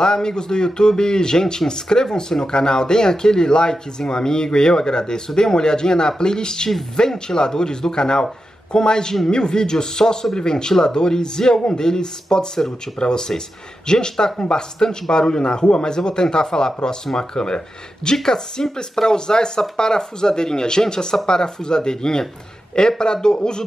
Olá amigos do YouTube, gente inscrevam-se no canal, deem aquele likezinho amigo e eu agradeço. Deem uma olhadinha na playlist ventiladores do canal, com mais de mil vídeos só sobre ventiladores e algum deles pode ser útil para vocês. Gente, tá com bastante barulho na rua, mas eu vou tentar falar próximo à câmera. Dica simples para usar essa parafusadeirinha. Gente, essa parafusadeirinha é para do, uso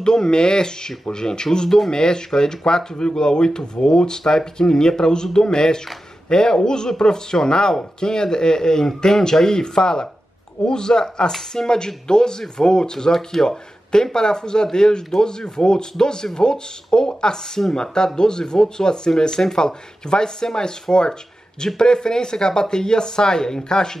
doméstico, gente. Uso doméstico, é de 4,8 volts, tá? É pequenininha para uso doméstico. É uso profissional, quem é, é, é, entende aí, fala, usa acima de 12 volts. Aqui, ó. Tem parafusadeira de 12 volts, 12 volts ou acima, tá? 12 volts ou acima. Eles sempre falam que vai ser mais forte. De preferência que a bateria saia, encaixe,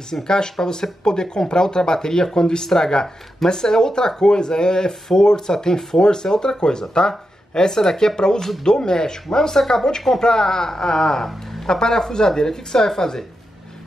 desencaixe, para você poder comprar outra bateria quando estragar. Mas é outra coisa, é força, tem força, é outra coisa, tá? Essa daqui é para uso doméstico. Mas você acabou de comprar a, a, a parafusadeira, o que, que, você vai fazer?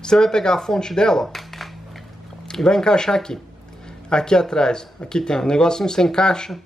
Você vai pegar a fonte dela ó, e vai encaixar aqui. Aqui atrás, aqui tem um negocinho, você encaixa.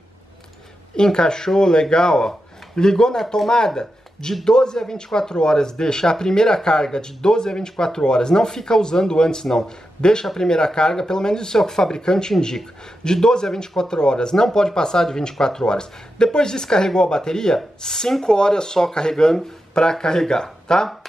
Encaixou, legal, ó. Ligou na tomada, de 12 a 24 horas, deixa a primeira carga de 12 a 24 horas, não fica usando antes não, deixa a primeira carga, pelo menos isso é o que o fabricante indica, de 12 a 24 horas, não pode passar de 24 horas. Depois descarregou a bateria, 5 horas só carregando para carregar, tá?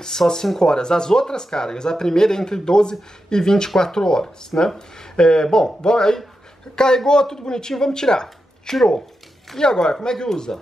Só 5 horas. As outras cargas, a primeira é entre 12 e 24 horas, né? É, bom, aí carregou, tudo bonitinho, vamos tirar. Tirou. E agora, como é que usa?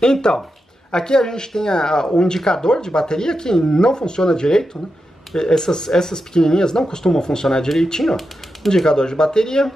Então, aqui a gente tem a, o indicador de bateria que não funciona direito, né? Essas, essas pequenininhas não costumam funcionar direitinho, ó. Indicador de bateria.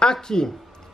Aqui,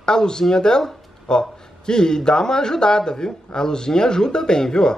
a luzinha dela, ó. Que dá uma ajudada, viu? A luzinha ajuda bem, viu? Ó,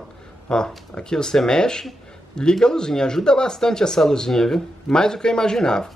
ó aqui você mexe, liga a luzinha. Ajuda bastante essa luzinha, viu? Mais do que eu imaginava.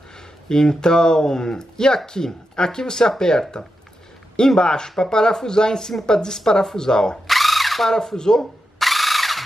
Então, e aqui? Aqui você aperta embaixo para parafusar, em cima para desparafusar, ó parafusou,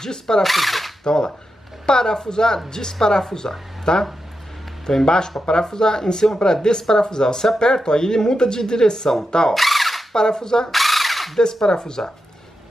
desparafusou. Então, olha lá. Parafusar, desparafusar, tá? Então, embaixo para parafusar, em cima para desparafusar. Você aperta, ó, e ele muda de direção, tá? Ó. Parafusar, desparafusar.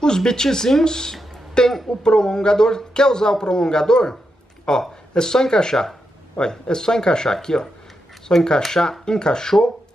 Os bitzinhos tem o prolongador. Quer usar o prolongador? Ó, é só encaixar. Olha, é só encaixar aqui, ó. Só encaixar, encaixou.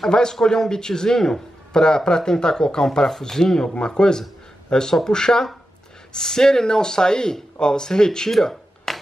Vai escolher um bitzinho para tentar colocar um parafusinho, alguma coisa. É só puxar. Se ele não sair, ó, você retira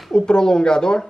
o prolongador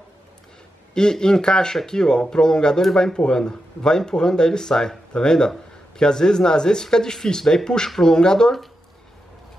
e encaixa aqui, ó, o prolongador e vai empurrando. Vai empurrando, daí ele sai, tá vendo? Porque às vezes, às vezes fica difícil. Daí puxa o prolongador,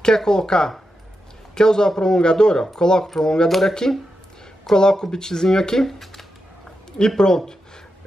quer colocar, quer usar o prolongador, ó, coloca o prolongador aqui, coloca o bitzinho aqui e pronto.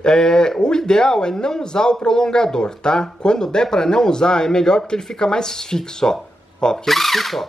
É, o ideal é não usar o prolongador, tá? Quando der para não usar, é melhor porque ele fica mais fixo, ó. Ó, porque ele fica, ó.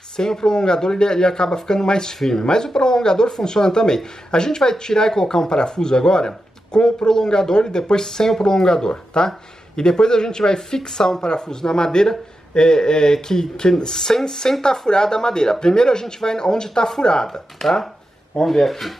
Sem o prolongador ele, ele acaba ficando mais firme. Mas o prolongador funciona também. A gente vai tirar e colocar um parafuso agora com o prolongador e depois sem o prolongador, tá? E depois a gente vai fixar um parafuso na madeira é, é, que, que, sem sem estar tá furada a madeira. Primeiro a gente vai onde está furada, tá? Vamos ver aqui.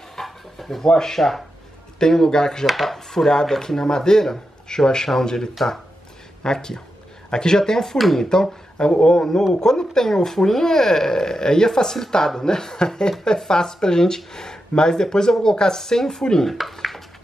Eu vou achar. Tem um lugar que já está furado aqui na madeira. Deixa eu achar onde ele está. Aqui, ó. Aqui já tem um furinho, então no, quando tem o furinho é, aí é facilitado, né? é fácil pra gente, mas depois eu vou colocar sem furinho.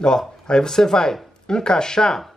Ó, aí você vai encaixar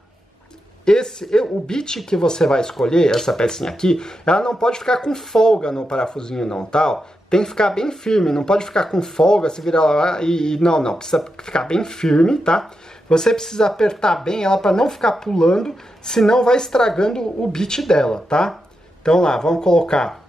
esse, o bit que você vai escolher, essa pecinha aqui, ela não pode ficar com folga no parafusinho não, tal. Tá? Tem que ficar bem firme, não pode ficar com folga, se virar lá e, e não, não, precisa ficar bem firme, tá? Você precisa apertar bem ela para não ficar pulando, senão vai estragando o bit dela, tá? Então lá, vamos colocar,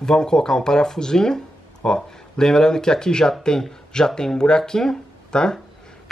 vamos colocar um parafusinho, ó. Lembrando que aqui já tem, já tem um buraquinho, tá?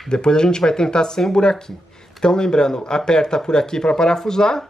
Depois a gente vai tentar sem buraquinho. Então lembrando, aperta por aqui para parafusar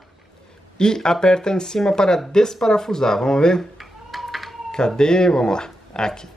e aperta em cima para desparafusar. Vamos ver? Cadê? Vamos lá. Aqui.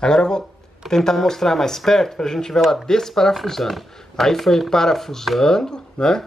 Agora eu vou tentar mostrar mais perto para a gente ver ela desparafusando. Aí foi parafusando, né?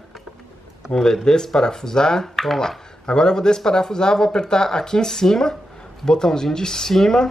Vamos ver, desparafusar. Então, vamos lá. Agora eu vou desparafusar, vou apertar aqui em cima, botãozinho de cima.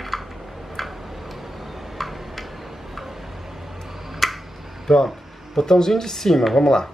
Pronto, botãozinho de cima, vamos lá.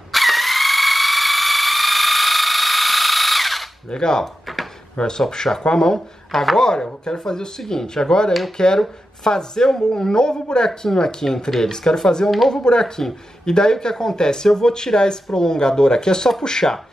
Legal. Agora é só puxar com a mão. Agora eu quero fazer o seguinte, agora eu quero fazer um novo buraquinho aqui entre eles. Quero fazer um novo buraquinho. E daí o que acontece? Eu vou tirar esse prolongador aqui, é só puxar.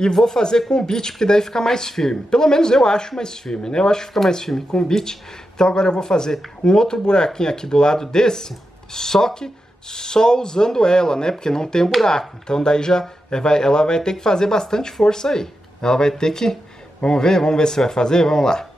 E vou fazer com o bit, porque daí fica mais firme. Pelo menos eu acho mais firme, né? Eu acho que fica mais firme com o bit. Então agora eu vou fazer um outro buraquinho aqui do lado desse, só que só usando ela, né? Porque não tem um buraco. Então daí já ela vai ter que fazer bastante força aí. Ela vai ter que Vamos ver? Vamos ver se vai fazer? Vamos lá.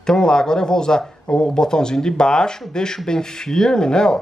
Então vamos lá, agora eu vou usar o botãozinho de baixo, deixo bem firme, né, ó.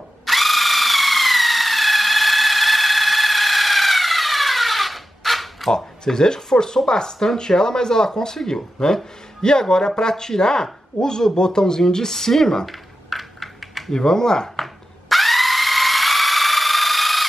Ó, vocês vejam que forçou bastante ela, mas ela conseguiu, né? E agora para tirar, uso o botãozinho de cima e vamos lá.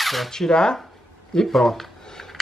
Para tirar e pronto.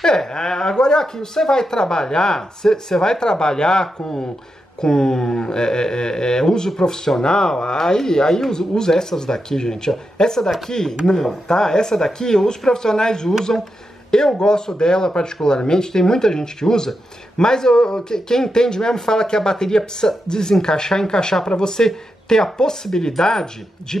É, agora é aqui, você vai trabalhar, você, vai trabalhar com, com é, é, é, é uso profissional, aí, aí usa, usa, essas daqui, gente. Essa daqui, não, tá? Essa daqui os profissionais usam. Eu gosto dela particularmente, tem muita gente que usa, mas eu, quem entende mesmo fala que a bateria precisa desencaixar, encaixar para você ter a possibilidade de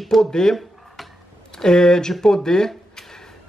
poder, é, de poder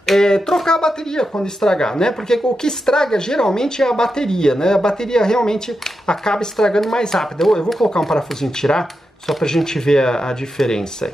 é, trocar a bateria quando estragar, né? Porque o que estraga geralmente é a bateria, né? A bateria realmente acaba estragando mais rápido. Eu, eu vou colocar um parafusinho tirar, só pra gente ver a, a diferença.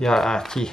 E a, aqui.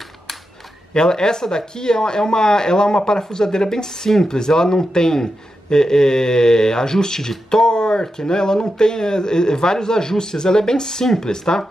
Ela, essa daqui é uma, é uma, ela é uma parafusadeira bem simples, ela não tem é, é, ajuste de torque, né? Ela não tem é, é, vários ajustes, ela é bem simples, tá?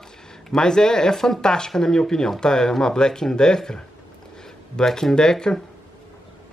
Mas é, é fantástica na minha opinião, tá? É uma Black Decker Black Decker,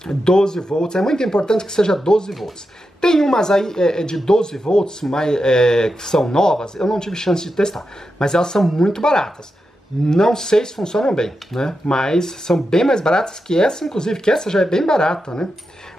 12 volts, é muito importante que seja 12 volts. Tem umas aí é, é de 12 volts mas, é, que são novas, eu não tive chance de testar, mas elas são muito baratas. Não sei se funcionam bem, né? Mas são bem mais baratas que essa, inclusive, que essa já é bem barata, né?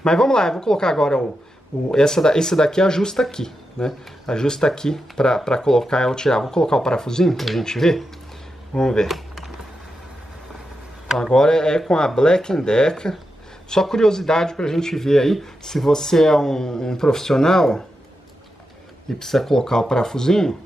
Mas vamos lá, eu vou colocar agora o, o essa da, esse daqui ajusta aqui, né? Ajusta aqui para colocar ou tirar. Vou colocar o parafusinho pra gente ver. Vamos ver. Agora é com a Black Decker. Só curiosidade para a gente ver aí, se você é um, um, profissional e precisa colocar o parafusinho,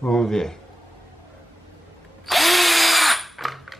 vamos ver.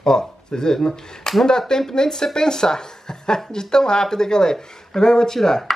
Ó, vocês viram? Não, não dá tempo nem de você pensar, de tão rápido que ela é. Agora eu vou tirar.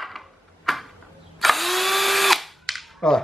Ó,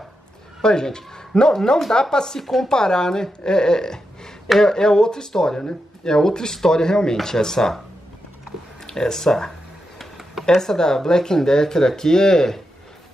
olha gente, não, não dá para se comparar, né? É, é, é, é outra história, né? é outra história realmente. Essa, essa, essa da Black Decker aqui é,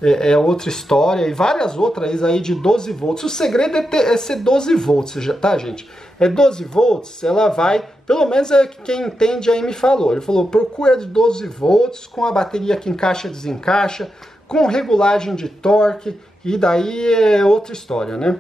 é, é, outra história e várias outras aí de 12 volts. O segredo é, ter, é ser 12 volts, tá, gente? É 12 volts, ela vai, pelo menos é quem entende aí me falou. Ele falou: procura de 12 volts com a bateria que encaixa e desencaixa, com regulagem de torque, e daí é outra história, né?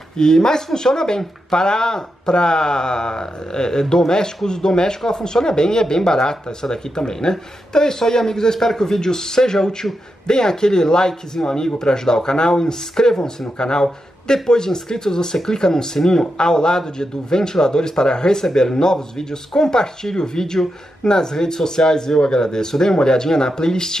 E, mas funciona bem. Para, para é, é, doméstico, uso doméstico, ela funciona bem e é bem barata essa daqui também, né? Então é isso aí, amigos. Eu espero que o vídeo seja útil. Deem aquele likezinho amigo para ajudar o canal. Inscrevam-se no canal. Depois de inscritos, você clica no sininho ao lado de, do ventiladores para receber novos vídeos. Compartilhe o vídeo nas redes sociais, eu agradeço. Dê uma olhadinha na playlist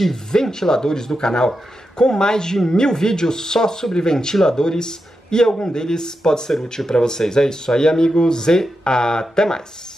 Ventiladores do canal, com mais de mil vídeos só sobre ventiladores e algum deles pode ser útil para vocês. É isso aí, amigos, e até mais!